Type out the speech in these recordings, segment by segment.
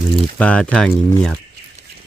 มันมีปลาทางเงียบ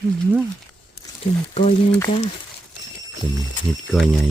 อื้อหือจุ่มกอใหญ่จ้าเป็นเห็ดก้อยใหญ่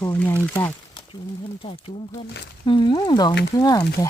กอใหญ่จ้าจุ่มเพิ่นจ้าจุ่มเพิ่นอือดอกนี่องามแท้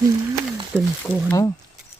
อื้อต้นกอน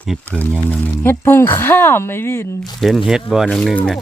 เห็ดเพิ่งอยังหนึ่งเฮ็ดเพิ่งข้ามไอ้วิน เห็นเห็ดบ่อนึงนึงนะ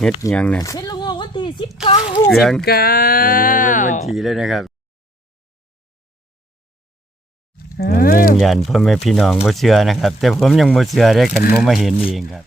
เห็ดยังน่ะเฮ็ดละงวันที่สิบเก้าเรื่องเก้าวันนี้เป็นวันที่เลยนะครับ น้องนิ่งยันพ่อแม่พี่น้องบ่เชื่อนะครับ แต่ผมยังบ่เชื่อได้กันบ่มาเห็นเองครับ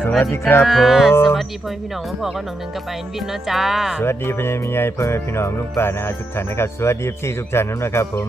สวัสดีครับผมส วัสดีพ่อแม่พี่น้องมาพอกับน้องหนึงกับไปวินเนาะจ้า สวัสดีพ่อใหญ่แม่ใหญ่พ่อแม่พี่น้องลูกป่านะฮะทุกท่านนะครับสวัสดีพี่ทุกท่านนะครับ ผม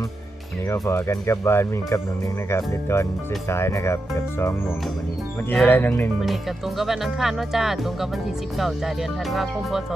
วันนี้ก็พอกันกับบ้านวิ่งกับน้องหนึงนะครับในตอนสายๆนะครับกับสองโมงในวันนี้วันที่อะไรน้องหนึงวัวันนนี้นี้ก็ตรงกับวันอังคารเนาะจ้าตรงกับวันที่19จ้าเดือนธันวาคมพศ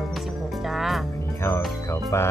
2566จ้าวันนี้เข้าเขาป่า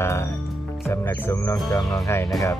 สำนักสงฆ์น้องจองน้องไห้นะครับ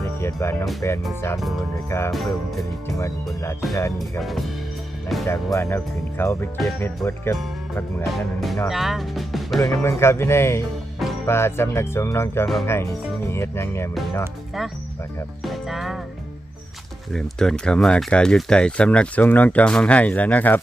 ในเขตบ้านน้องแปนหมู่สามตำบลเดคาอำเภออุตรีจังหวัดอุบลราชธานีครับผม หลังจากว่าเราขึ้นเขาไปเก็บเม็ดบดกับผักเหมือนนั่นนี่เนาะจ้ามาลุ้นกันเบิ่งครับอยู่ในป่าสำนักสงฆ์น้องจองน้องไห้นี่สิมีเฮ็ดหยังแหน่มื้อนี้เนาะจ้าว่าครับจ้าเริ่มต้นเข้ามากาอยู่ใต้สำนักสงฆ์น้องจองห้องให้แล้วนะครับ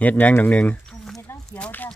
เฮ็ดหยังหนึ่งหนึ่งเฮ็ดน้ำเขียวจ้า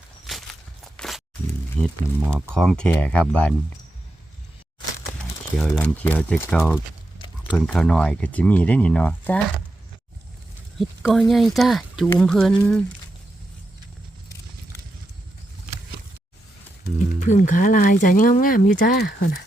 อืมเฮ็ดน้ำหมอคล้องแท้ครับบันเขียวหลังเขียวจะเก่าเพิ่งเข้าหน่อยก็จะมีได้นี่เนาะจ้า เฮ็ดกอใหญ่จ้าจูมเพิ่นอืมพึ่งขาลายจ้ายังงามๆอยู่จ้าเอาน่ะ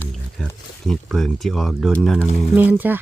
นี่แหละครับเฮ็ดเพิงที่ออกดนเนาะน้องหนึงแม่นจ้า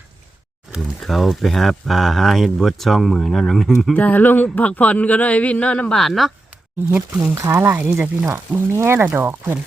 ขึ้นเขาไปหาปลาหาเฮ็ดบดช่องมือเนาะน้องหนึงจ้าลงพักผ่อนก็ได้วินเนาะน้ำบานเนาะเฮ็ดพึ่งขาลายเด้จ้ะพี่น้องมึงแน่ละดอกเพิ่น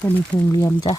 ตัวนี้พึ่งเหลี่ยมจ้า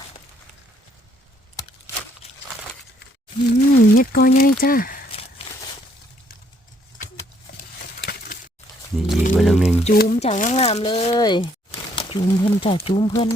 อืมเฮ็ดกอใหญ่จ้านี่อีกว่าน้องหนึงจูมจังงามเลย จูมเพิ่นจ้ะจูมเพิ่น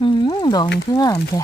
อืมดอกนี่คืองามแท้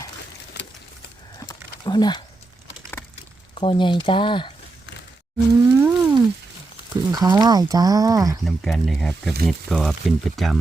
โอ้นะกอใหญ่จ้า อืมผึ่งขาลายจ้านำกันเลยครับ กับเฮ็ดก็เป็นประจำ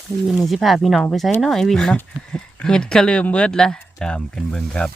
ไอ วินนี่สิพาพี่น้องไปใส่เนาะไอวินเนาะ เห็ดกระเลิมเบิดละตามกันเบิ่งครับ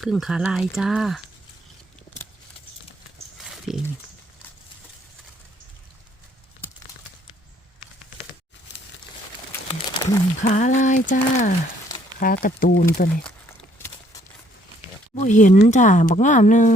ผึ่งขาลายจ้าพี่เอวินผึ่งขาลายจ้าขาการ์ตูนตัวนี้บ่เห็นจ้าบักงามหนึง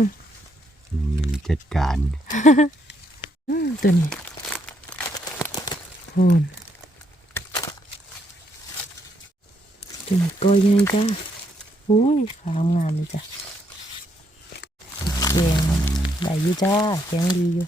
น้องหนึงจัดการ อืมตัวนี้โอนตัวนี้ ก็ยังจ้าอุ้ยขามงามเลยจ้ะแกงได้อยู่จ้าแกงดีอยู่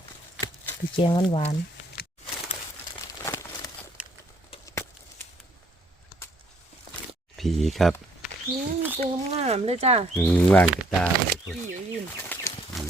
ไปแกงหวานหวานผีครับๆนี่เติมงามเลยจ้าอืมว่างกระตาพี่ไอ้วิน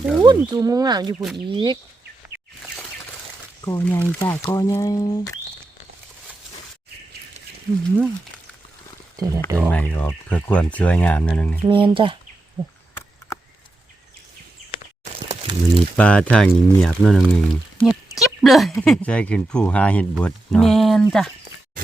พุ่นจูมงามอยู่พุ่นอีกโกใหญ่จ้าโกใหญ่อื้อหือ เจอแล้วดต้นอกไม้ออกเพื่อความสวยงามนั่นเอง เมนจ้ะวันนี้ปลาทางเงียบๆเนั่นนึงเงียบกิ๊บเลยใช่ขึ้นผู้หาเห็ดบดเมเนาะนจ้ะ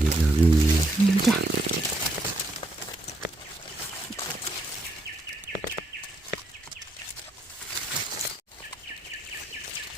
นี่ก็มีเมนจ้ะ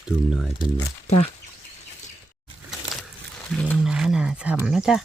ตุ่มหน่อยเป็นว่าจ้ะเลี้ยงหนาหนาฉ่ำนะจ้ะ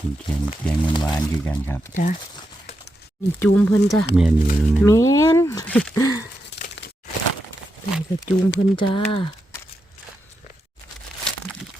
กิน แกงแกงหวานๆคือกันครับจ้ะนี่จูมเพิ่นจ้ะเมียนอยู่ตรงนี้เมนนี่ก็จูมเพิ่นจ้า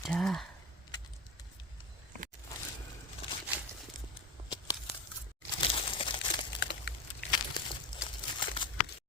จ้า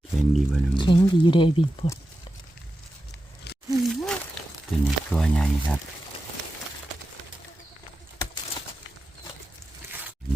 แกงดีกว่าตรงนี้แข็งดีอยู่เด้บินพุ่นตัวนี้ก็ใหญ่ครับ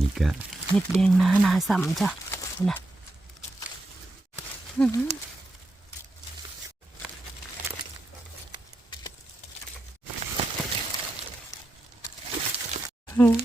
อันนี้ก็เห็ดแดงหนาหนาสัมจ้ะนะอื้อหืออื้อ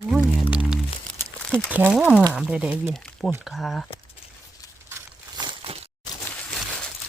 โอ้ยแม่นึงเห็ดแข็งงามๆเลยเดวินปุ่นขา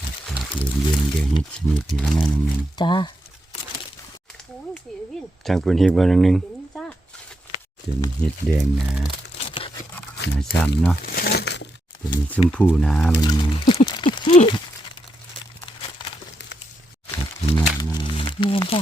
อากาศเริ่มเย็นเดี๋ยวเฮ็ดชนิดนี้แล้วนะน้องหนึงจ้าโอ้ยสีวิน ทางพื้นที่บ่น้องหนึงเป็นจ้าตัวนี้เฮ็ดแดงหนาหนาซ้ำเนาะตัวนี้ชมพูหนาบ่น้องหนึง ครับงามๆนะน้องหนึง เนียนจ้ะ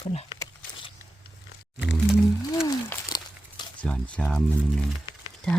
ปุ่นน่ะ สอนสามมันนึง จ้า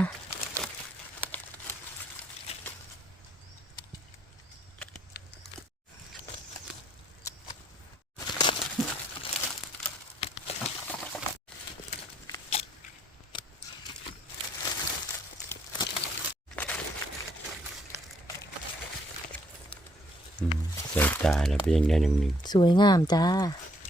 ใส่ตาแล้วเป็นยังไงหนึ่งหนึ่งสวยงามจ้า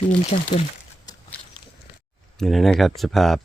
ยืนจ้ะปุ่นนี่แหละนะครับ สภาพ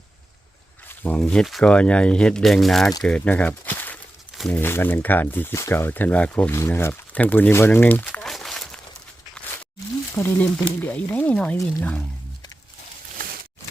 ของเฮ็ดกอใหญ่เฮ็ดแดงหนาเกิดนะครับในวันอังคารที่19ธันวาคมนี้นะครับ ทั้งปูนี้บนนึงนึงก็ได้เล่มไปเรื่อยๆอยู่ได้นี่หน่อยวินเนาะ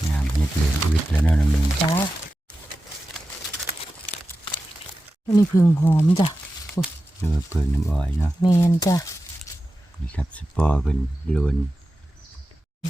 งามเฮ็ดเหลืองอืดแล้วนะนึงนึงจ้าอันนี้พึ่งหอมจ้ะ เรือเปิงน้ำอ้อยเนาะแมนจ้ะนี่ครับสปอร์เป็นโลน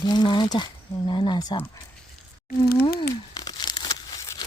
เลี้ยงน้าจ้ะเลี้ยงน้านาซ้ำอืม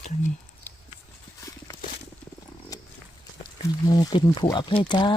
ตัวนี้เป็นหมูเป็นผัวกเลยจ้า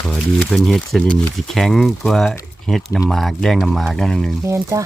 ขอดีเพิ่นเฮ็ดสลิดนี่สิแข็งกว่าเฮ็ดน้ำหมากแดงน้ำหมากนั่นนึงนึงแมนจ้ะ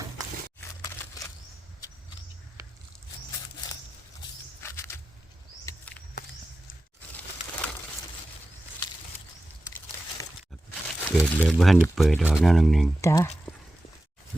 เปิดเลยบ่ทันได้เปิดออกนั่นนึงนึงจ้า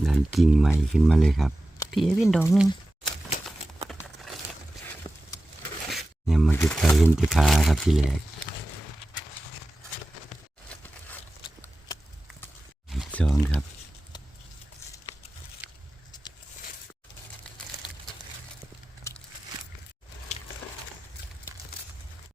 ดันกิ่งใหม่ขึ้นมาเลยครับพี่เอวินดอกหนึ่งเนี่ยมันคือการเห็นแตะขาครับที่แรกอีกสองครับ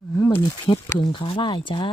อืมมันนี่เพชรผึ่งขาลายจ้า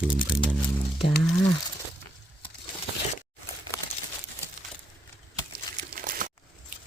ตูมเป็นนั่นนึงจ้า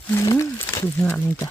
อืมถูกงามเลยจ้ะ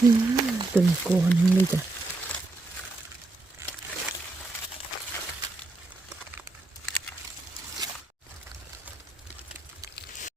อืมตัวนี้โกนทั้งเลยจ้ะ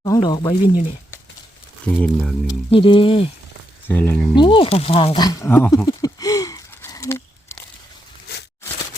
สองดอกใบวินอยู่นี่จะเห็นดอกหนึ่งนี่เด้ใช่แล้วนึงนี่ข้างๆกัน เอ้า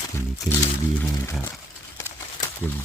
ตัวนี้ก็ดีดีนะครับ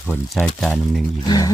เป็นผลใช้ตาหนึ่งหนึ่งอีกแล้ว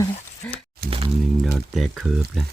หนึ่งหนึ่งดอกแตกเคิร์ฟเลย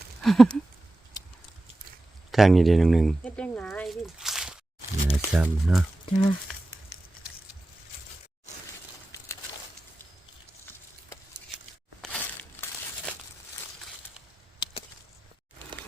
ทางนี้เดียวหนึ่งเฮ็ดยังไงวินอย่าซ้ำเนาะจ้า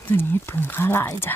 ตัวนี้ผึ่งขาลายจ้ะ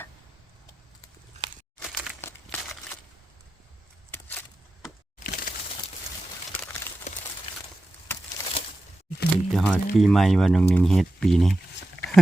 เป็นจะฮอดปีใหม่วันหนึ่งหนึ่งเฮ็ดปีนี้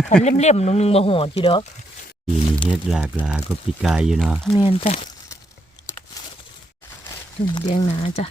คันเล่มๆนึงนึงบ่หอดทีเด้อปีนี้เฮ็ดหลากหลายก็ปีกายอยู่เนาะแม่นจ้ะตัวนี้เลี้ยงหนาจ้ะ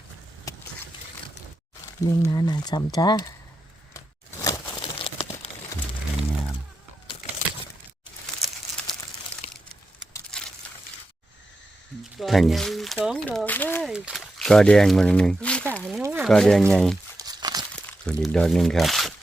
เลี้ยงหนาหนาจำจ้างามแทงสองดอกเลยก็แดงมาหนึ่งหนึ่งนี่จ้ะนี่งามก็แดงใหญ่ส่วนอีกดอกหนึ่งครับเ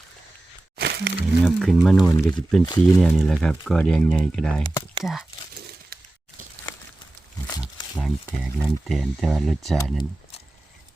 งียบขึ้นมาโน่นก็จะเป็นสีเนี่ยนี่แหละครับก็แดงใหญ่ก็ได้จ้ะนะครับล้างแตกล้างแตนแต่ว่ารสชาตินั้น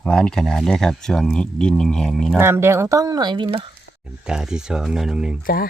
หวานขนาดได้ครับช่วงดินแห้งๆนี่เนาะน้ำแดงต้องหน่อยวินเนาะน้ำตาที่สองเนาะน้องหนึ่งจ้ะ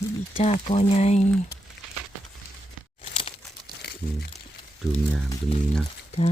นี่จ้ากอใหญ่อืมดูงามตรงนี้เนาะจ้า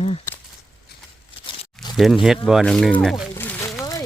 เห็นเฮ็ดบ่น้องหนึ่งนะโอ้ยวินเลย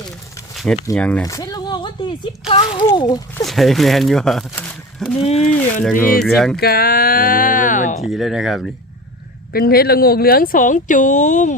เฮ็ดหยังน่ะเฮ็ดละโงก ที่สิบเก้าใช้แมนอยู่อะนี่วันละโงที่กเหลืสิองบเก้าวันนี้เป็นวันที่แล้วนะครับนี่เป็นเพชรละโงกเหลืองสองจุ่ม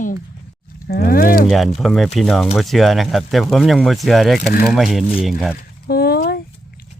ผมยืนยันพ่อแม่พี่น้องบ่เชื่อนะครับ แต่ผมยังบ่เชื่อได้กันบ่มาเห็นเองครับโอ้ย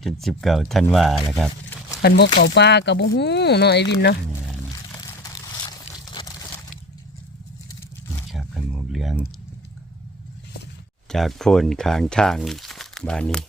จน19ธันวาแล้วครับขันบกเขาป้ากับบุหูเนาะไอ้วินเนาะนี่ครับละโงกเหลือง จากโพ่นข้างทาง บ้านนี้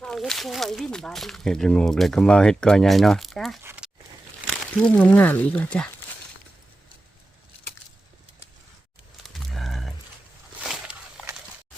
เอาเฮ็ดแค่ไอ้วินบาดเฮ็ดละโงกแล้วก็มาเฮ็ดกอใหญ่เนาะจ้ะทุ่มงามๆอีกแล้วจ้ะ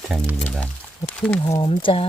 ทางนี้เลยบ้านเฮ็ดพึ่งหอมจ้า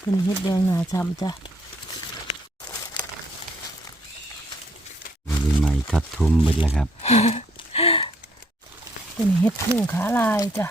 เป็นเฮ็ดแดงหนาจำจ้ะมีใหม่ทับทุมเบิดแล้วครับ เป็นเฮ็ดพึ่งขาลายจ้ะ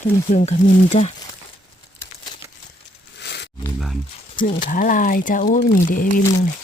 เป็นเพื่องขมิ้นจ้ะนี่บ้านพึ่งขาลายจ้ะโอ้ยนี่เดวินมึงนี่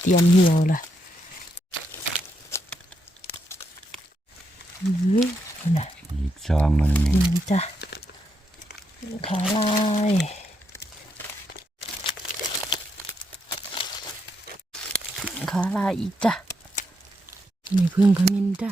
เตรียมเหี่ยวละอือนี่นะอีกซองมันนี่จ้ะขาลายขาลายอีกจ้ะ นี่พึ่งขมิ้นจ้ะ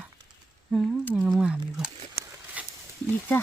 อืมยังงามๆอยู่บ่อีกจ้ะ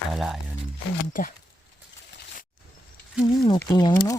ปลาไหลอันนี้เห็นจ้ะอืมนกเอียงเนาะ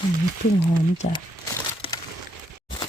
อันนี้พึ่งหอมจ้ะ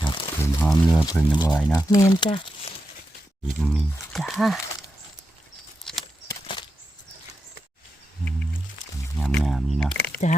ครับเพิ่งหอมเนื้อเพิ่งน้ำอ้อยเนาะเมนจ้ะอีกตรงนี้จ้ะ งามๆนี่เนาะจ้ะ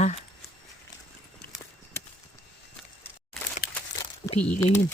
พี่อีกไอ้วิน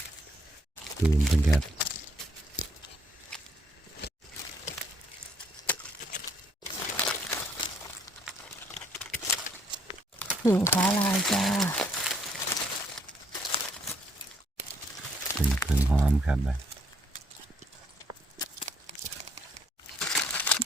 ตูมเพิ่นครับพึ่งขาลายจ้าเพิ่งเพิ่งหอมครับบัด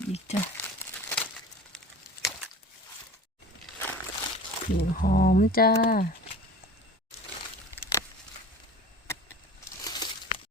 อีกจ้ะพึ่งห อมจ้า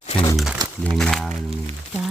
แค่นี้เรียงยาวตรงนี้จ้า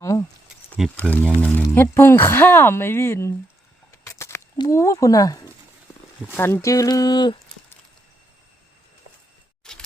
เอาเฮ็ดเพิ่งยังหนึงเฮ็ดพึ่งข้ามไอ้วินบู๊พุ่นน่ะตันจือลือ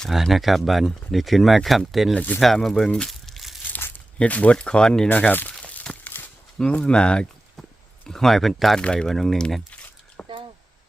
อ่านะครับบันได้ขึ้นมาข้ามเต็นท์แล้วสิพามาเบิ่งเฮ็ดบดค้อนนี่เนาะครับอื้อมา ห้อยเพิ่นตัดไว้บ่น้องหนึงนั่นจ้า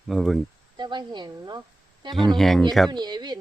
มาเบิ่ง จะไปแหงเนาะจะแห้งๆครับอยู่นี่ไอ้วิน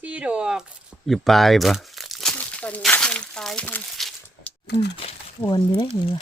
สี่ดอกอยู่ปลายบ่ตอนนี้เพิ่นปลายเพิ่นอืมอ้วนอยู่ได้เหรอ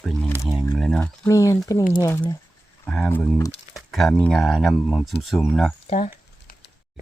เป็นแห้งๆเลยเนาะเมียนเป็นอย่างแหงเลยหาเบิ่งขามีงานำหมองซุ่มๆเนาะ จ้า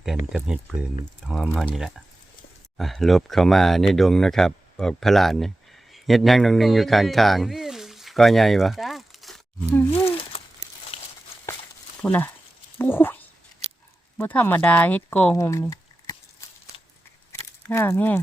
กันกับเห็ดเผืองหอมเฮานี่แหละอะลบเข้ามาในดงนะครับ ออกพลานนี่ เฮ็ดหยังตรงหนึงอยู่ข้างทางก็ใหญ่ปะจ้าพุ่นน่ะโอ้ยบ่ธรรมดาเฮ็ดโกโฮมนี่งามแห้ง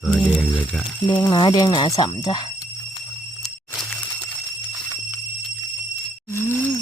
ก็แดงเลยก็แดงหนาแดงหนาสำจ้ะอืม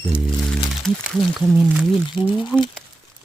เป็น เฮ็ดเพื่องขมิ้นนะวินอุ้ย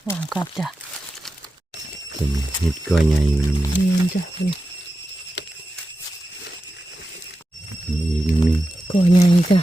งามครับจ้ะ เป็นเห็ดก็ใหญ่อยู่นี่เมียนจ้ะพุ่นอีกนิดนึงก็ใหญ่จ้ะ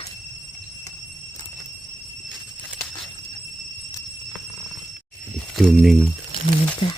อีกตุ่มหนึ่งเมียนจ้ะ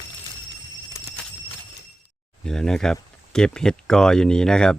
เดี๋ยวนะครับ เก็บเห็ดกออยู่นี่นะครับ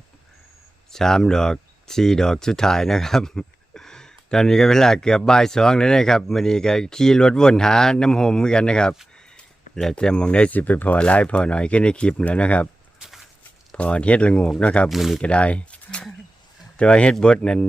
สามดอกสี่ดอกสุดท้ายนะครับ ตอนนี้ก็เวลาเกือบบ่ายสองแล้วนะครับมื่อนี้ก็ขี่รถวนหาน้ำหอมเหมือนกันนะครับ แล้วจะมองได้สิไปพอไล่พอหน่อยขึ้นในคลิปแล้วนะครับ พอเฮ็ดละโงกนะครับมื่อนี้ก็ได้ แต่ว่าเฮ็ดบดนั้น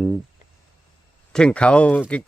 ถึงเขา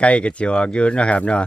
ใกล้ๆกับจิออกอยู่นะครับเนาะ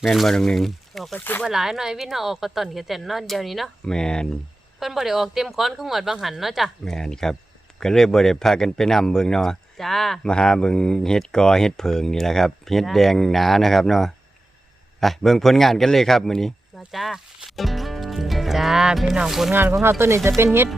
แม่นบ่ตรงหนึงออกก็สิบ่หลายหน่อยวินเนาะออกก็ต้นแค่แต่นเนาะเดี๋ยวนี้เนาะแม่นเพิ่นบ่ได้ออกเต็มค้อนคือหวดบางหันเนาะจ้ะแม่นครับ ก็เลยบ่ได้พากันไปนำเบิ่งเนาะจ้ามาหาเบิ่งเฮ็ดกอเฮ็ดเพิงนี่แหละครับเฮ็ดจ้ะแดงหนานะครับเนาะไปเบิ่งผลงานกันเลยครับมื้อนี้มาจ้า จ้าพี่น้องผลงานของเขาตัวนี้จะเป็นเฮ็ด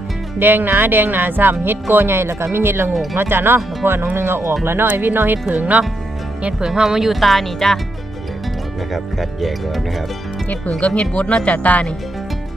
แดงหนาแดงหนาซ้ำเฮ็ดกอใหญ่แล้วก็มีเฮ็ดละโงกเนาะจ้าเนาะแล้วพอน้องหนึงเอาออกแล้วเนาะไอ้พี่น้องเฮ็ดเผิงเนาะเฮ็ดเผิงเฮามาอยู่ตานี่จ้าแยกออกนะครับคัดแยกออกนะครับเฮ็ดเผิงกับเฮ็ดบดเนาะจ้าตานี่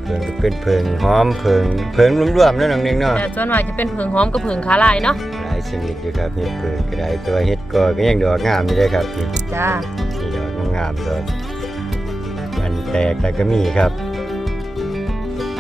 เพิงก็เป็นเพิงหอมเพิงเพิงรวมๆแล้วน้องเนึงเนาะแต่ส่วนมากจะเป็นเผิงหอมกับเผิงขาลายเนาะหลายชนิดอยู่ครับเฮ็ดเพิงก็ได้แตัวาเฮ็ดกอก็ยังดอกงามอยู่เด้อครับนี่จ้านี่ดอกงามๆดอกมันแตกแล้วก็มีครับ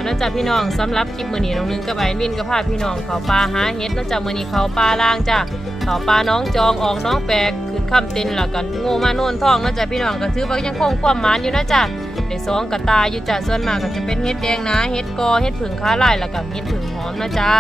อันนั้นจ้าพี่น้องสำหรับคลิปมือนีน้องหนึงกับไอ้วินก็พาพี่น้องเขาปลาหาเฮ็ดนาะจ้ามื้อนีเขาปลาล่างจ้าเขาปลาน้องจองออกน้องแปลกขึ้นค่ำเต็นแล้วก็โง่มาโน่นท้องนาะจ้าพี่น้องก็ถือว่ายังคงความหมานอยู่นะจ้าได้สองกระตาอยู่จ้ะส่วนมากก็จะเป็นเห็ดแดงนะเห็ดกอเห็ดผึ่งค้าลายแล้วก็เห็ดผึ่งหอมนะจ้า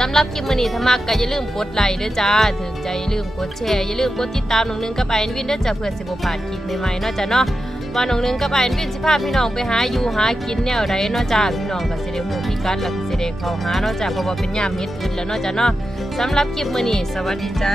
สำหรับคลิปมือนี้ถ้ามักก็อย่าลืมกดไลค์ด้วยจ้าถึงใจอย่าลืมกดแชร์อย่าลืมกดติดตามน้องหนึงกับไอ้วินด้วยจ้ะเพื่อสิบ่พลาดคลิปใหม่ๆเนาะจ้ะเนาะ ว่าน้องหนึงกับไอวินสิพาพี่น้องไปหาอยู่หากินแนวใดนาะจ้าพี่น้องก็สิได้ฮู้พิกัดแล้วก็สิได้เขาหานาะจ้าเพราะว่าเป็นยามเฮ็ดอื่นแล้วนาะจ้ะเนาะสำหรับคลิปมื้อนี้สวัสดีจ้า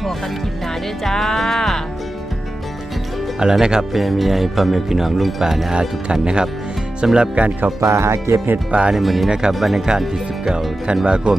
พบกันคลิปหน้าด้อจ้าเอาละนะครับเป็นมีไอพ่อแม่พี่น้องลุงป่านะอาทุกท่านนะครับสำหรับการเข้าป่าหาเก็บเห็ดป่าในมื้อนี้นะครับวันอังคารที่19ธันวาคม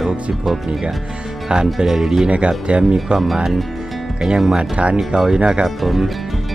2566นี่ก็ผ่านไปได้ดีนะครับ แถมมีความหมานก็ยังมาตรฐานที่เก่าอยู่นะครับผม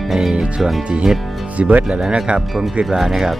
ในช่วงที่เฮ็ดสิเบิดแล้วนะครับ ผมคิดว่านะครับ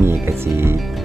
มีกระสี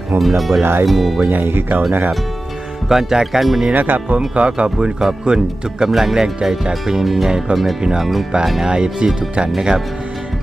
ห่มละบหลายหมู่บ่ใหญ่คือเก่านะครับ ก่อนจากกันวันนี้นะครับ ผมขอขอบคุณขอบคุณทุกกำลังแรงใจจากพญามีไงพ่อแม่พี่น้องลุงป่านาเอฟซีทุกท่านนะครับ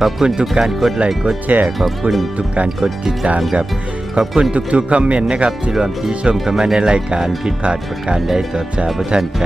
ขอบคุณทุกการกดไลค์กดแชร์ขอบคุณทุกการกดติดตามครับ ขอบคุณทุกๆคอมเมนต์นะครับที่รวมที่ชมเข้ามาในรายการผิดพลาดประการใดตอบสาพระท่านใจ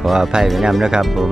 ขออภัยไว้นำนะครับ ผม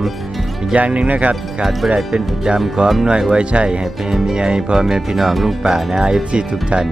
อีกอย่างหนึ่งนะครับ ขาดบ่ได้เป็นประจำขออำนวยไว้ใช่ให้พญามีไงพ่อแม่พี่น้องลุงป่านาเอฟซีทุกท่าน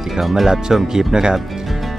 ที่เขามารับชมคลิปนะครับ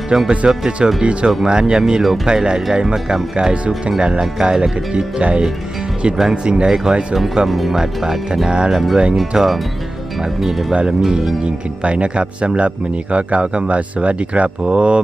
จงประสบแต่โชคดีโชคมานอย่ามีโรคภัยหลายใดมากำกายสุขทางด้านร่างกายและก็จิตใจ คิดหวังสิ่งใดขอให้สมความมุ่งมั่นปรารถนาลำรวยเงินทองมากมีในบารมียิ่งขึ้นไปนะครับสำหรับมื้อนี้ขอกล่าวคำว่าสวัสดีครับผม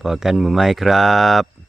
พอกันมือใหม่ครับ